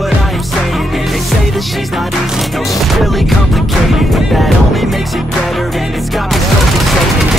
what I am saying And they say that she's not easy, no she's really complicated But that only makes it better and it's got me so fixated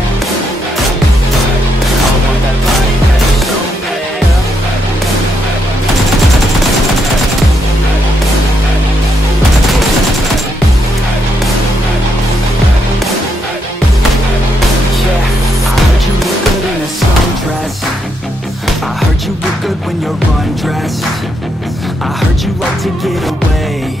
to get away.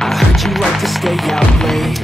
I heard you like to stay out late.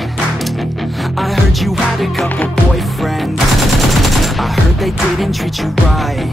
I heard you had a couple boyfriends. I heard they didn't treat you right.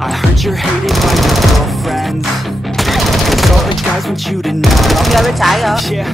I heard you're hated by your girlfriends. Cause all the guys want you to know. Giờ bên trái yeah,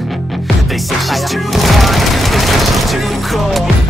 they say she's too hot, they say she's too cold.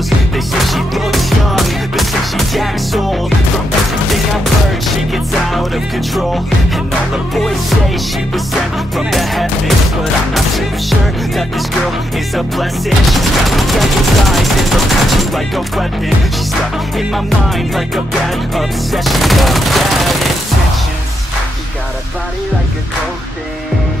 Gets out of control. And all the boys say she was sent from the heavens, but I'm not too sure that this girl is a blessing. She's got the devil's eyes and looks at you like a weapon. She's stuck in my mind like a bad obsession, got bad intentions. She got a body like a coffin.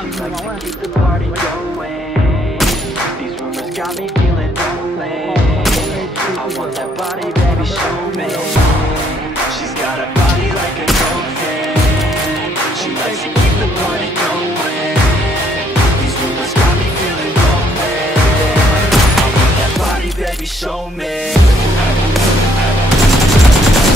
She likes to keep the party going.